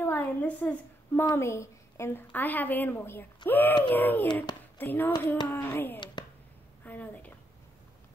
Eli, and this is Mommy, and I have Animal here. Yeah, yeah, yeah. They know who I am. I know they do.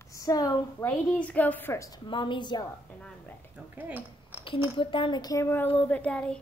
So, ladies go first. Mommy's yellow, and I'm red. Okay. Can you put down the camera a little bit, Daddy?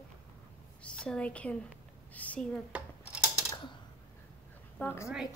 So they can see the box. All right.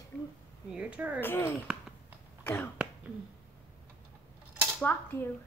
Your turn. Okay, go. Mm. Blocked you.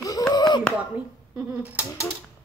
You blocked me.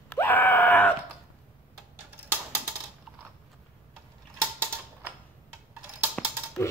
this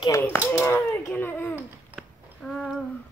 game's never gonna end. Um,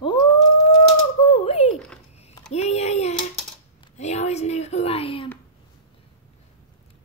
wee. yeah, yeah, yeah. They always knew who I am.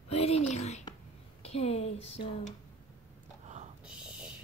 But anyway, okay, so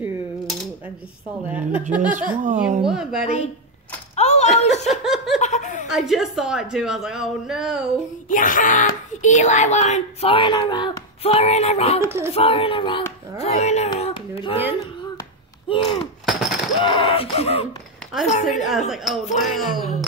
Shoot, I just saw that. You just won. you won. won, buddy. oh, I I just saw it too. I was like, oh no. Yeah! Eli won! Four in a row! Four in a row! Four in a row! Four in a row! Do it again? row. Yeah! I was, sitting, I was like, oh Four no.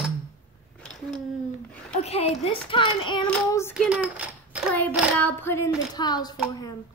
Hmm. Okay, this time Animal's gonna play, but I'll put in the tiles for him.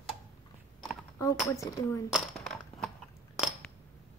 Oh, what's it doing?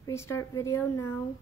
Restart video? No.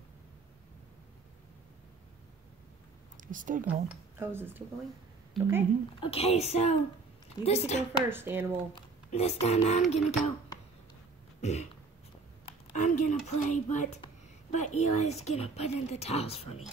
It's still going. Oh, is it still going? Okay. Mhm. Okay, so You This get to go first, animal. this time I'm gonna go. I'm gonna play, but but Eli's gonna put in the tiles for me.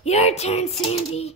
Your turn, Sandy.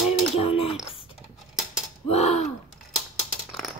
Where do we go next? Whoa.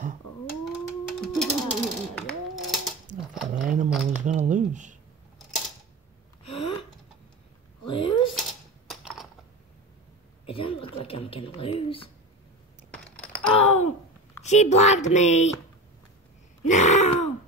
Oh, I thought animal was gonna lose. huh? Lose? It doesn't look like I'm gonna lose. Oh, she blocked me. No,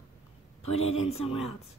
put it in somewhere else.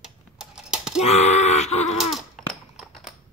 Yeah.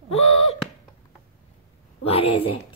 what is it?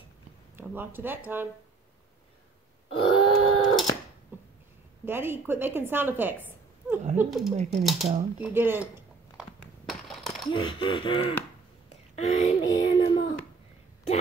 I blocked it that time. Oh, Daddy, quit making sound effects. I didn't make any sound. You didn't. I'm animal. Da.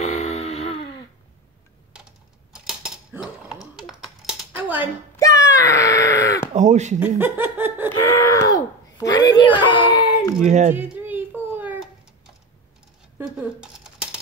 I won. Da. Oh, she didn't. Ow! Four How did you in a row. win? You had- Two, three, four.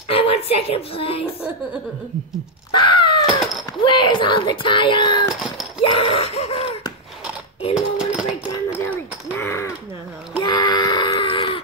I want second place. ah! Where's all the tiles? Yeah! Animal want to break down the building. Yeah! no. Yeah!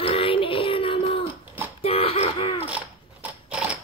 I'm animal. Da.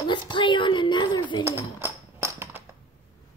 Let's play on another video.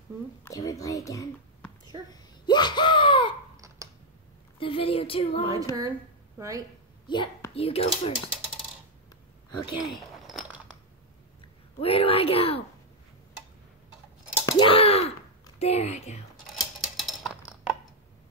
Hmm? Can we play again? Sure. Video too My long. turn, right? Yep, you go first. Okay. Where do I go? Yeah! There I go.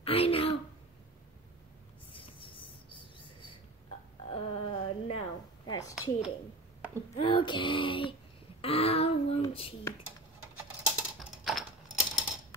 I know. Uh, no. That's cheating. Okay. I won't cheat.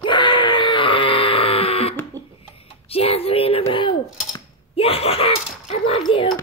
Ah! She has three in a row. Yeah, I blocked you.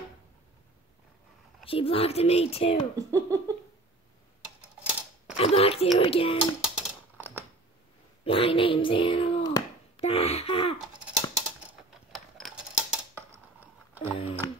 She blocked me too. I blocked you again. My name's Animal. Um,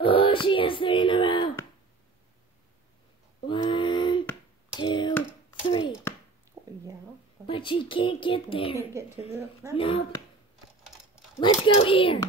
oh, she has three in a row. One, two, three. yeah. But she can't get there. can't get to the. Nope. Let's go here.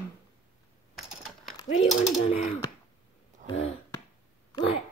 Where do you want to go now? Uh, what?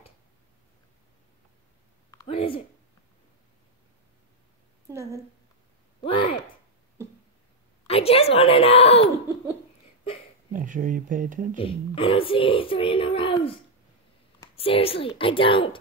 What is it? Nothing. What? I just want to know. Make sure you pay attention. I don't see any three in a rows. Seriously, I don't.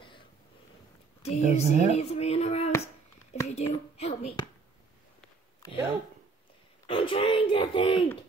Do you see have- any three in a rows? If you do, help me. Go. I'm trying to think.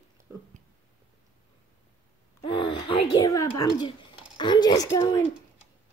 Uh, I give up. I'm just, I'm just going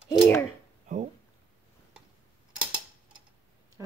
here. Oh,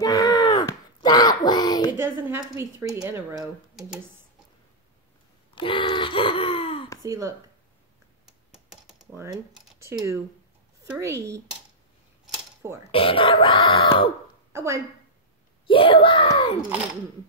Ah! That way. It doesn't have to be three in a row. It just see. Look. One, two, three, four. In a row! I won. You won!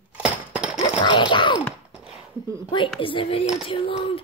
Let's play again! Wait, is the video too long?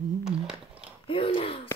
Who knows?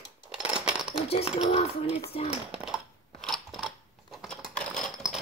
It'll just go off when it's done.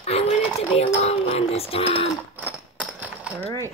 I want it to be a long one this time. All right.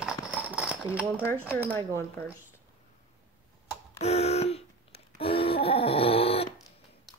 Are you going first or am I going first? Um, uh,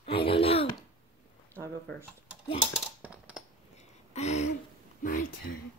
I don't know. I'll go first. Yeah. Um, my turn.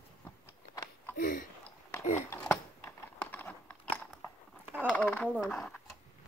Uh oh, hold on.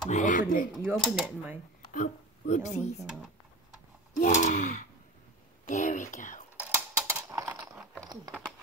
You What opened it. You opened it in my. Oh, that whoopsies. Yeah. There we go.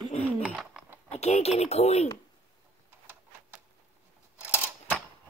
I can't get a coin.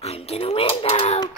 I'm gonna win though.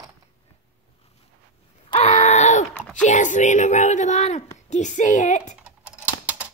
Oh, she has three in a row at the bottom. Do you see it?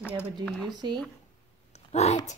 Yeah, but do you see? What?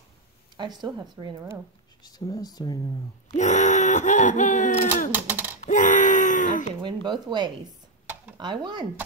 I still have three in a row. She still has three in a row. No. no. I can win both ways. I won.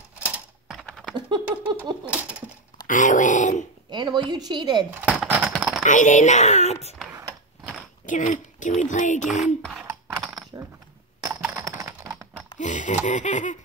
I win. Animal, you cheated. I did not. Can I? Can we play again? Sure.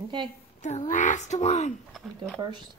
Okay. the last one. You go first.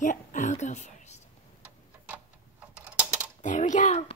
Yep, I'll go first. There we go.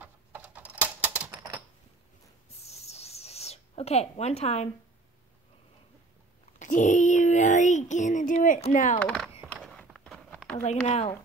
Okay, one time. Do you really gonna do it? No. I was like, no.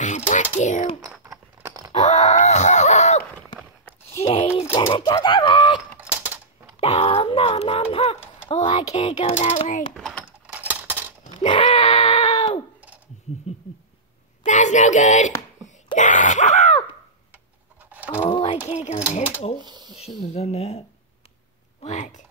I blocked you. Oh! She's gonna go that way. No, no, no, no. Oh, I can't go that way. No! That's no good. No! Oh, I can't go there. Oh, oh shouldn't have done that. What?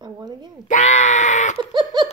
I won again. Ah!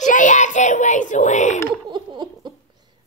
She had two ways to win.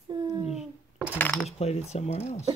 You could just played it somewhere else.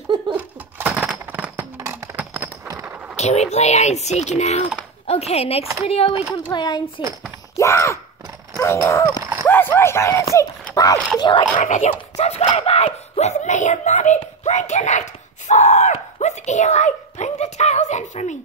Can we play hide and seek now? Okay, next video we can play hide and seek. Yeah! I know! Let's play hide and seek! Bye! If you like my video, subscribe! Bye! With me and Bobby playing Connect 4 with Eli putting the tiles in for me.